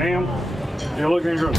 Ma'am, you're looking good.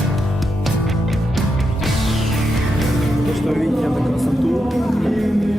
То, что вы видите эту красоту,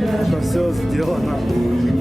это все сделано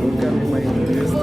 руками моих невест. В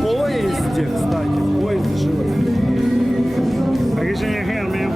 поезде, кстати, в поезде жилось. Raise in your hand, ma'am.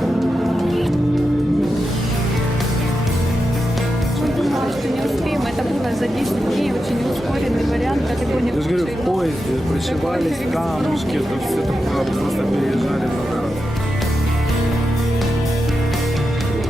Что не успеем. Это было за 10 дней, очень ускоренный вариант. Категория Я же говорю, в поезде пришивались камушки, это все такое, просто переезжали раз.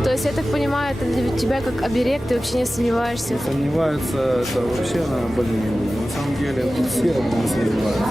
То есть, я так понимаю, это для тебя как оберег, ты вообще не сомневаешься. Сомневаются, это вообще на больные. На самом деле, все этом сомневаются.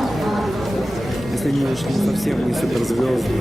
Если не уж не совсем не суперзвезды.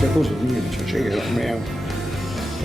Я тоже нервничаю. Че, я говорю,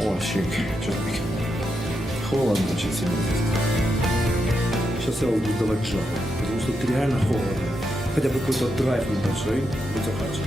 О, щек. Что-то холодно очень сильно. Сейчас я буду давать жару, потому что тут реально холодно. Хотя бы какой-то драйв небольшой, будь захочешь.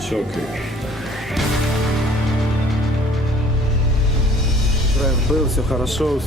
Все окей. Драйв был, все хорошо.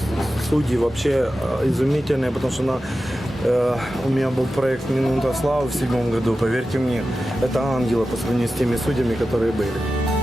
Судьи вообще э, изумительные, потому что на, э, у меня был проект «Минута славы» в седьмом году. Поверьте мне, это ангелы по сравнению с теми судьями, которые были.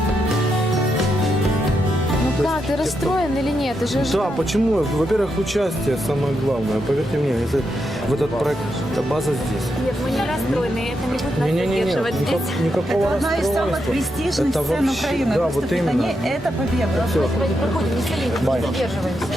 Как, ты расстроен или нет? Ты же Да, почему? Во-первых, участие самое главное. Поверьте мне, если в этот проект, эта база здесь. Нет, мы не расстроены, это не будет нас Не-не-не, задерживать никак- здесь. никакого Это одна из самых расстройства. престижных Это сцен вообще- Украины. Да, вот Выступить на именно. это победа. Все. Проходим, не столите, не задерживаемся.